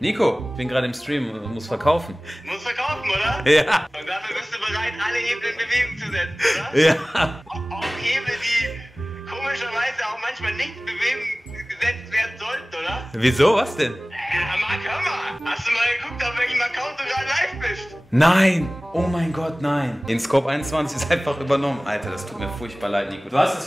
Nico, ich bin gerade im Stream und muss verkaufen. Muss verkaufen, oder? Ja. Und dafür bist du bereit, alle Hebel in Bewegung zu setzen, oder? Ja. Auch, auch Hebel, die komischerweise auch manchmal nicht in Bewegung gesetzt werden sollten, oder? Wieso? Was denn? Ja, Marc, hör mal. Hast du mal geguckt, auf welchem Account du gerade live bist? Nein! Oh mein Gott, nein. Den Scope 21 ist einfach übernommen. Alter, das tut mir furchtbar leid, Nico. Du hast es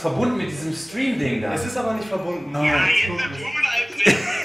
verbunden mit diesem Stream-Ding da. Es ist aber nicht verbunden. Ja, jetzt tun, als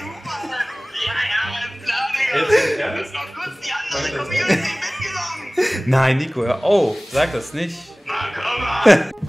Digga. Du hast noch kurz die andere Community mitgenommen. Nein, Nico, hör auf. Sag das nicht.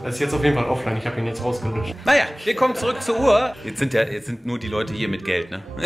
Das ist jetzt auf jeden Fall offline. Ich habe ihn jetzt rausgelöscht. Naja, wir kommen zurück zur Uhr. Jetzt sind ja, jetzt sind nur die Leute hier mit Geld, ne?